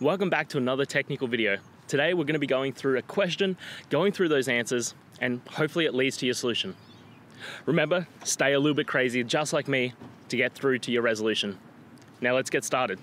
Welcome back to another technical video. Today we're going to be going through a question, going through those answers, and hopefully it leads to your solution. Remember, stay a little bit crazy, just like me, to get through to your resolution. Now let's get started.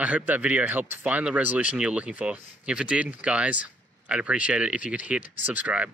I hope that video helped find the resolution you're looking for. If it did, guys, I'd appreciate it if you could hit subscribe.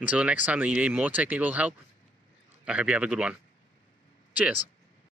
Until the next time that you need more technical help, I hope you have a good one. Cheers.